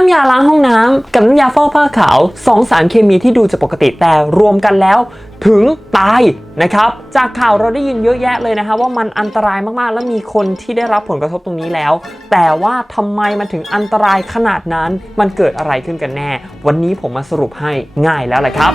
น้ำยาล้างห้องน้ำกับน้ำยาฟอกผ้าขาวสองสารเคมีที่ดูจะปกติแต่รวมกันแล้วถึงตายนะครับ จากข่าวเราได้ยินเยอะแยะเลยนะคะว่ามันอันตรายมากๆ และมีคนที่ได้รับผลกระทบตรงนี้แล้ว แต่ว่าทำไมมันถึงอันตรายขนาดนั้น มันเกิดอะไรขึ้นกันแน่ วันนี้ผมมาสรุปให้ง่ายแล้วแหละครับ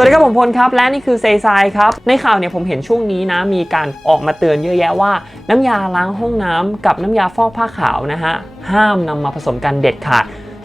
วัสดีครับผมพลครับ และนี่คือเซซายครับ ในข่าวเนี่ยผมเห็นช่วงนี้นะ มีการออกมาเตือนเยอะแยะว่า น้ำยาล้างห้องน้ำกับน้ำยาฟอกผ้าขาวนะฮะ ห้ามนำมาผสมกันเด็ดขาด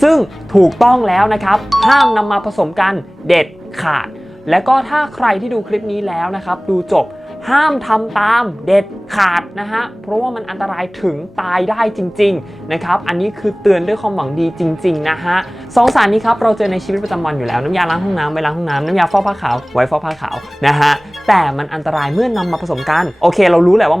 ซึ่งถูกต้องแล้วนะครับ ห้ามนำมาผสมกันเด็ดขาด และก็ถ้าใครที่ดูคลิปนี้แล้วนะครับ ดูจบ ห้ามทำตามเด็ดขาดนะฮะ เพราะว่ามันอันตรายถึงตายได้จริง ๆ นะครับ อันนี้คือเตือนด้วยความหวังดีจริง ๆ นะฮะสองสารนี้ครับเราเจอในชีวิตประจำวันอยู่แล้ว น้ำยาล้างห้องน้ำไว้ล้างห้องน้ำน้ำยาฟอกผ้าขาวไว้ฟอกผ้าขาวนะฮะ แต่มันอันตรายเมื่อนำมาผสมกัน โอเค เรารู้แหละว่า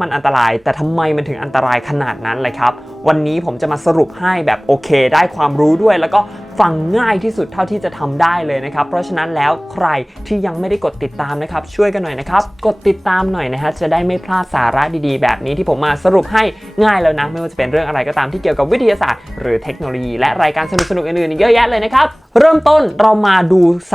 มันอันตราย แต่ทำไมมันถึงอันตรายขนาดนั้นเลยครับ วันนี้ผมจะมาสรุปให้แบบโอเค ได้ความรู้ด้วยแล้วก็ ฟังง่ายที่สุดเท่าที่จะทำได้เลยนะครับ เพราะฉะนั้นแล้วใครที่ยังไม่ได้กดติดตามนะครับ ช่วยกันหน่อยนะครับ กดติดตามหน่อยนะฮะจะได้ไม่พลาดสาระดีๆ แบบนี้ที่ผมมาสรุปให้ง่ายแล้วนะ ไม่ว่าจะเป็นเรื่องอะไรก็ตามที่เกี่ยวกับวิทยาศาสตร์ หรือเทคโนโลยี และรายการสนุกๆอื่นๆอีกเยอะแยะเลยนะครับเริ่มต้นเรามาดูส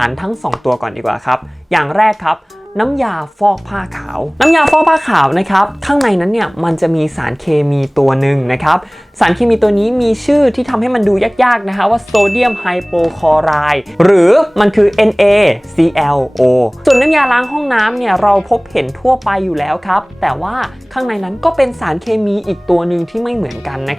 ารทั้ง 2 ตัวก่อนดีกว่าครับอย่างแรกครับ น้ำยาฟอกผ้าขาว น้ำยาฟอกผ้าขาวนะครับข้างในนั้นเนี่ยมันจะมีสารเคมีตัวหนึ่งนะครับสารเคมีตัวนี้มีชื่อที่ทำให้มันดูยากๆนะคะว่าโซเดียมไฮโปคลอไรด์หรือมันคือ NaClO ส่วนน้ำยาล้างห้องน้ำเนี่ยเราพบเห็นทั่วไปอยู่แล้วครับ แต่ว่าข้างในนั้นก็เป็นสารเคมีอีกตัวหนึ่งที่ไม่เหมือนกันนะ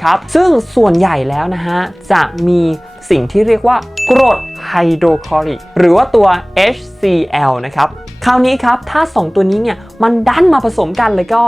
ครับ ซึ่งส่วนใหญ่แล้วนะฮะจะมีสิ่งที่เรียกว่ากรดไฮโดรคลอริกหรือว่าตัว HCl นะครับ คราวนี้ครับถ้า 2 ตัวนี้เนี่ยมันดันมาผสมกันเลยก็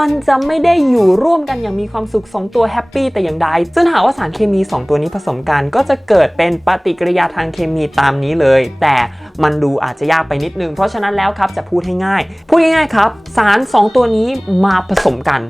มันจะไม่ได้อยู่ร่วมกันอย่างมีความสุข 2 ตัวแฮปปี้แต่อย่างใดซึ่งหากว่าสารเคมี 2 ตัวนี้ผสมกัน ก็จะเกิดเป็นปฏิกิริยาทางเคมีตามนี้เลย แต่มันดูอาจจะยากไปนิดนึง เพราะฉะนั้นแล้วครับจะพูดให้ง่าย พูดง่ายๆครับ สาร 2 ตัวนี้มาผสมกัน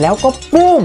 แล้วก็ปุ้ม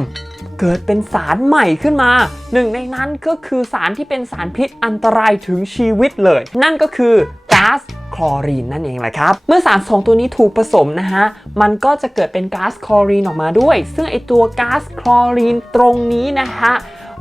เกิดเป็นสารใหม่ขึ้นมา หนึ่งในนั้นก็คือสารที่เป็นสารพิษอันตรายถึงชีวิตเลย นั่นก็คือก๊าซ คลอรีนนั่นเองแหละครับ เมื่อสารสองตัวนี้ถูกผสมนะฮะ มันก็จะเกิดเป็นก๊าซคลอรีนออกมาด้วย ซึ่งไอตัวก๊าซคลอรีนตรงนี้นะฮะ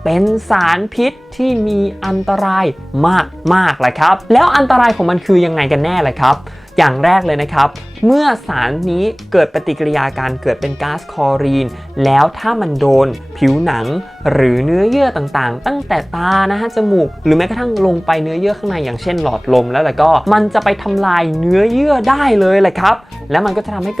เป็นสารพิษที่มีอันตรายมากมากๆเลยครับ แล้วอันตรายของมันคือยังไงกันแน่เลยครับ อย่างแรกเลยนะครับ เมื่อสารนี้เกิดปฏิกิริยาการเกิดเป็นก๊าซคอรีน แล้วถ้ามันโดนผิวหนัง หรือเนื้อเยื่อต่างๆ ตั้งแต่ตานะฮะจมูก หรือแม้กระทั่งลงไปเนื้อเยื่อข้างในอย่างเช่นหลอดลมแล้วแล้วก็มันจะไปทำลายเนื้อเยื่อได้เลยแหละครับ แล้วมันก็จะทำให้เ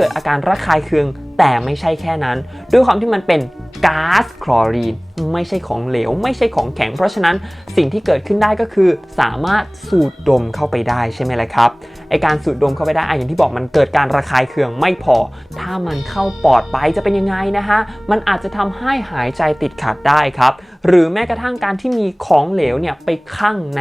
กิดอาการระคายเคือง แต่ไม่ใช่แค่นั้น ด้วยความที่มันเป็นก๊าซคลอรีนไม่ใช่ของเหลว ไม่ใช่ของแข็ง เพราะฉะนั้นสิ่งที่เกิดขึ้นได้ก็คือ สามารถสูดดมเข้าไปได้ใช่ไหมล่ะครับไอการสูดดมเข้าไปได้ออย่างที่บอกมันเกิดการระคายเคืองไม่พอ ถ้ามันเข้าปอดไปจะเป็นยังไงนะฮะมันอาจจะทำให้หายใจติดขัดได้ครับ หรือแม้กระทั่งการที่มีของเหลวเนี่ยไปคั่งใน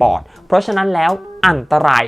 ปอด เพราะฉะนั้นแล้วอันตราย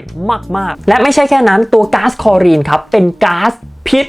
มากๆ และไม่ใช่แค่นั้นตัวก๊าซคลอรีนครับเป็นก๊าซพิษ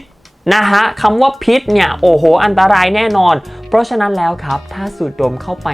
นะฮะคำว่าพิษเนี่ยโอ้โห อันตรายแน่นอน เพราะฉะนั้นแล้วครับ ถ้าสูดดมเข้าไป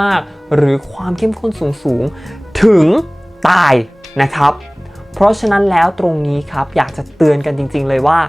มากๆ หรือความเข้มข้นสูงๆ ถึงตายนะครับ เพราะฉะนั้นแล้วตรงนี้ครับ อยากจะเตือนกันจริง ๆ เลยว่า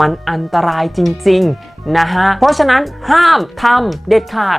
มันอันตรายจริง ๆ นะฮะ เพราะฉะนั้นห้ามทำเด็ดขาด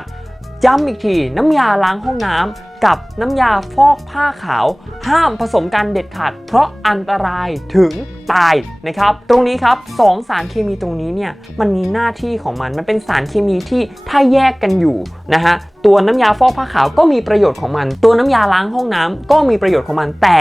ย้ำอีกทีน้ำยาล้างห้องน้ำ กับน้ำยาฟอกผ้าขาว ห้ามผสมกันเด็ดขาด เพราะอันตรายถึงตายนะครับ ตรงนี้ครับสองสารเคมีตรงนี้เนี่ยมันมีหน้าที่ของมัน มันเป็นสารเคมีที่ถ้าแยกกันอยู่นะฮะตัวน้ำยาฟอกผ้าขาวก็มีประโยชน์ของมัน ตัวน้ำยาล้างห้องน้ำก็มีประโยชน์ของมัน แต่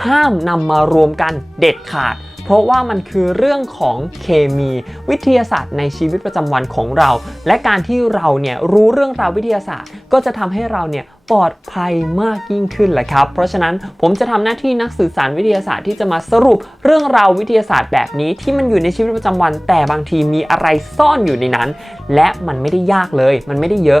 ห้ามนำมารวมกันเด็ดขาด เพราะว่ามันคือเรื่องของเคมีวิทยาศาสตร์ในชีวิตประจำวันของเรา และการที่เราเนี่ยรู้เรื่องราววิทยาศาสตร์ ก็จะทำให้เราเนี่ยปลอดภัยมากยิ่งขึ้นแหละครับ เพราะฉะนั้นผมจะทำหน้าที่นักสื่อสารวิทยาศาสตร์ที่จะมาสรุปเรื่องราววิทยาศาสตร์แบบนี้ที่มันอยู่ในชีวิตประจำวัน แต่บางทีมีอะไรซ่อนอยู่ในนั้น และมันไม่ได้ยากเลย มันไม่ได้เยอะ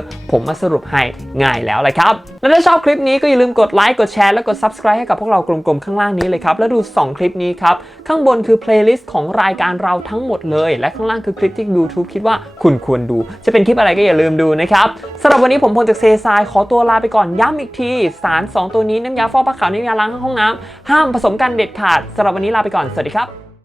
ผมมาสรุปให้ง่ายแล้วเลยครับ และถ้าชอบคลิปนี้ก็อย่าลืมกดไลค์กดแชร์และกด subscribe ให้กับพวกเรากลมๆข้างล่างนี้เลยครับ แล้วดู 2 คลิปนี้ครับ ข้างบนคือ playlist ของรายการเราทั้งหมดเลย และข้างล่างคือคลิปที่ YouTube คิดว่าคุณควรดู จะเป็นคลิปอะไรก็อย่าลืมดูนะครับสำหรับวันนี้ผมพลจากเซซายขอตัวลาไปก่อนย้ำอีกที สาร 2 ตัวนี้น้ำยาฟอกผ้าขาวน้ำยาล้างห้องน้ำห้ามผสมกันเด็ดขาดสำหรับวันนี้ลาไปก่อนสวัสดีครับ